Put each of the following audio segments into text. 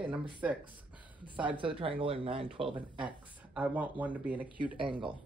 Okay, number six. Sides of the triangle are 9, 12, and x. I want one to be an acute angle.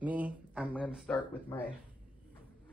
Me, I'm going to start with my,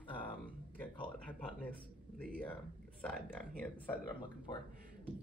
um, I'm to call it hypotenuse, the uh, side down here, the side that I'm looking for.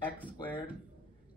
x squared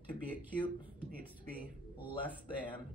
to be acute needs to be less than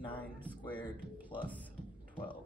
9 squared plus 12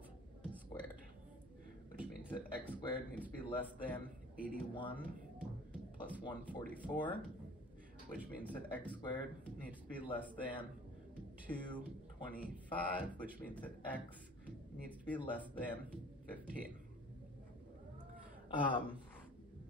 squared, which means that x squared needs to be less than 81 plus 144, which means that x squared needs to be less than 225, which means that x needs to be less than 15. Um,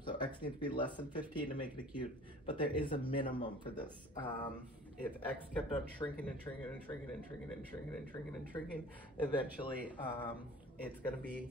so x needs to be less than 15 to make it acute, but there is a minimum for this. Um, if x kept on shrinking and shrinking and shrinking and shrinking and shrinking and shrinking and shrinking, eventually um, it's going to be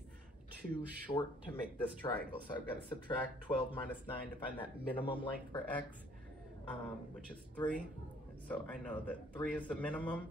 too short to make this triangle. So I've got to subtract 12 minus 9 to find that minimum length for x, um, which is 3. So I know that 3 is the minimum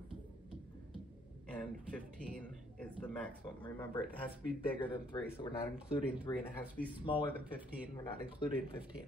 and 15 is the maximum. Remember, it has to be bigger than 3, so we're not including 3, and it has to be smaller than 15. We're not including 15.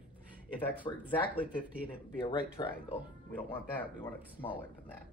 If x were exactly 15, it would be a right triangle. We don't want that. We want it smaller than that.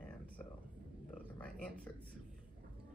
And so those are my answers.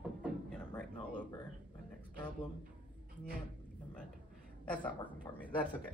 And I'm writing all over my next problem. Yeah. That's not working for me. That's okay.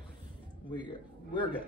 We're, we're good.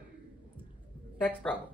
Next problem.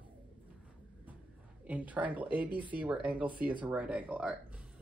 In triangle ABC, where angle C is a right angle. All right.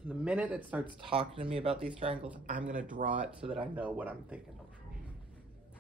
The minute it starts talking to me about these triangles, I'm going to draw it so that I know what I'm thinking of.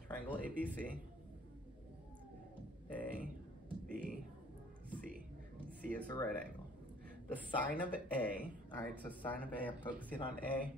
Triangle ABC. A, B, C. C is a right angle. The sine of A, all right, so sine of A, I'm focusing on A.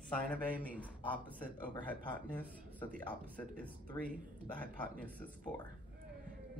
Sine of A means opposite over hypotenuse, so the opposite is 3, the hypotenuse is 4.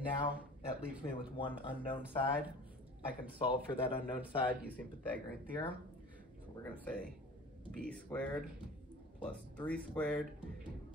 Now, that leaves me with one unknown side. I can solve for that unknown side using Pythagorean theorem. So we're going to say b squared plus 3 squared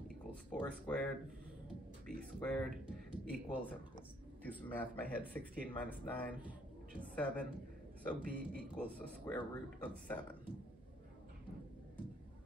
equals 4 squared, b squared equals, let's do some math in my head, 16 minus 9, which is 7. So b equals the square root of 7.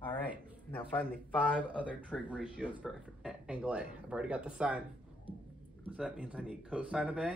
All right, now find the five other trig ratios for angle A. I've already got the sine. So that means I need cosine of A.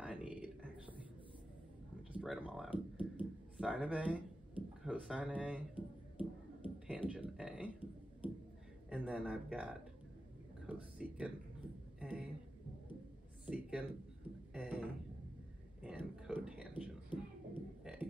I need, actually, let me just write them all out. Sine of A, cosine A, tangent A. And then I've got cosecant A, secant A, and cotangent A.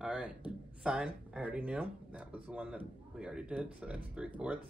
All right, sine, I already knew. That was the one that we already did, so that's 3 fourths.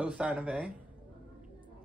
Cosine of A,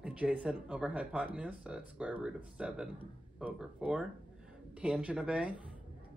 adjacent over hypotenuse, so that's square root of 7 over 4. Tangent of A,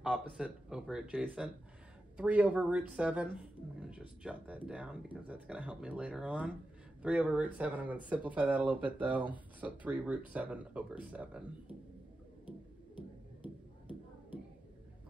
opposite over adjacent. 3 over root 7, I'm going to just jot that down because that's going to help me later on. 3 over root 7, I'm going to simplify that a little bit though. So 3 root 7 over 7.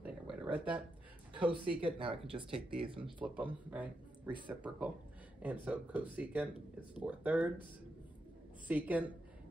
Cleaner way to write that. Cosecant, now I can just take these and flip them, right? Reciprocal. And so cosecant is 4 thirds. Secant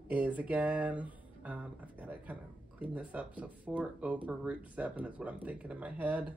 is again, um, I've got to kind of clean this up. So 4 over root 7 is what I'm thinking in my head.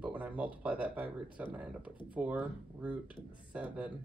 But when I multiply that by root 7, I end up with 4 root 7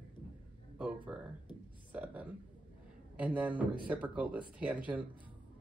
over 7. And then reciprocal, this tangent,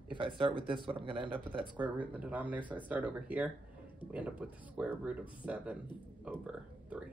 if I start with this one, I'm going to end up with that square root in the denominator. So I start over here. We end up with the square root of 7 over 3.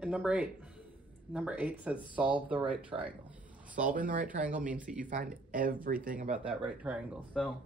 And number 8. Number 8 says solve the right triangle. Solving the right triangle means that you find everything about that right triangle. So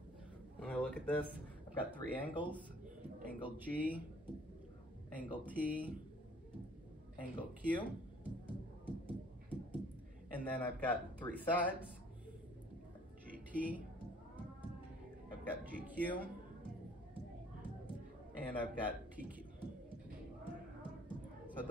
when I look at this, I've got three angles, angle G, angle T, angle Q. And then I've got three sides, GT, I've got GQ, and I've got TQ.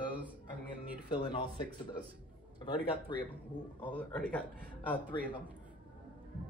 Those, I'm gonna need to fill in all six of those. I've already got three of them. Ooh, already got uh, three of them.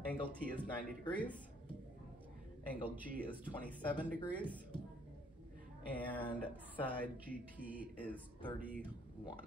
Angle T is 90 degrees. Angle G is 27 degrees. And side GT is 31.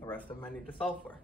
The rest of them I need to solve for.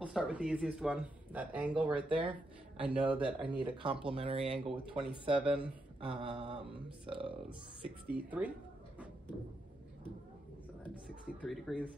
We'll start with the easiest one, that angle right there. I know that I need a complementary angle with 27 Um, so 63. So that's 63 degrees.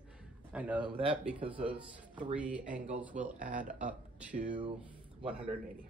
I know that because those three angles will add up to 180.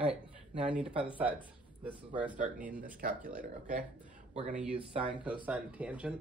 All right, now I need to find the sides. This is where I start needing this calculator, okay? We're gonna use sine, cosine, tangent.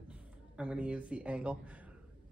I'm gonna use the angle.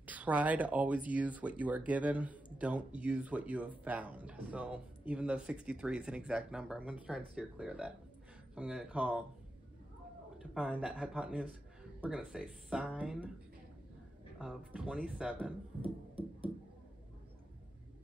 Try to always use what you are given. Don't use what you have found. So even though 63 is an exact number, I'm gonna try and steer clear of that. So I'm gonna call, to find that hypotenuse, we're gonna say sine of 27.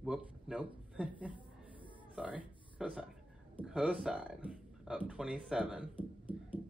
Whoop, nope. Sorry, cosine. Cosine of 27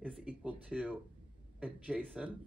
is equal to adjacent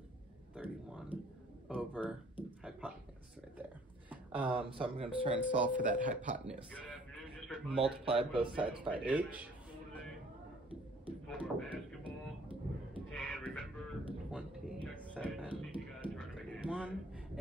31 over hypotenuse right there. Um, so I'm going to try and solve for that hypotenuse. Multiply both sides by h.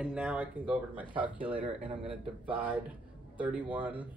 And now I can go over to my calculator and I'm going to divide 31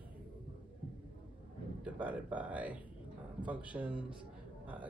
divided by uh, functions, uh,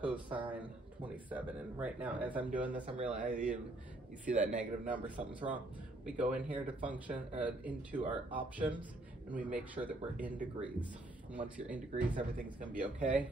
cosine 27. And right now, as I'm doing this, I'm realizing you see that negative number, something's wrong. We go in here to function, uh, into our options, and we make sure that we're in degrees. And once you're in degrees, everything's gonna be okay.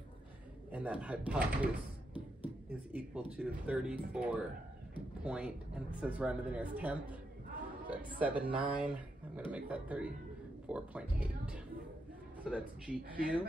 And that hypotenuse is equal to 34 point, and it says round to the nearest tenth. That's 7, 9. I'm gonna make that 34.8. So that's GQ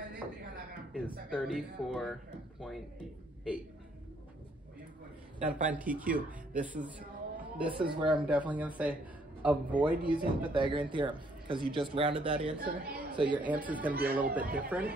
is 34.8. Now to find TQ, this is this is where I'm definitely gonna say avoid using the Pythagorean theorem because you just rounded that answer. So your answer is gonna be a little bit different.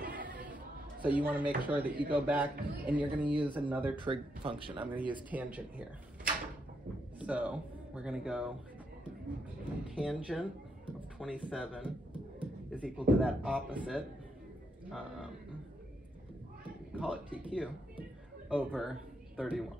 So you wanna make sure that you go back and you're gonna use another trig function. I'm gonna use tangent here. So we're gonna go tangent of 27 is equal to that opposite, um, call it TQ, over 31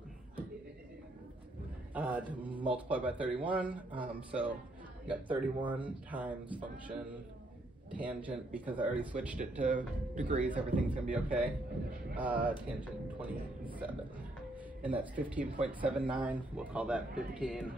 uh, to multiply by 31. Um, so you got 31 times function tangent, because I already switched it to degrees, everything's gonna be okay. Uh, tangent 27. And that's 15.79, we'll call that 15.8.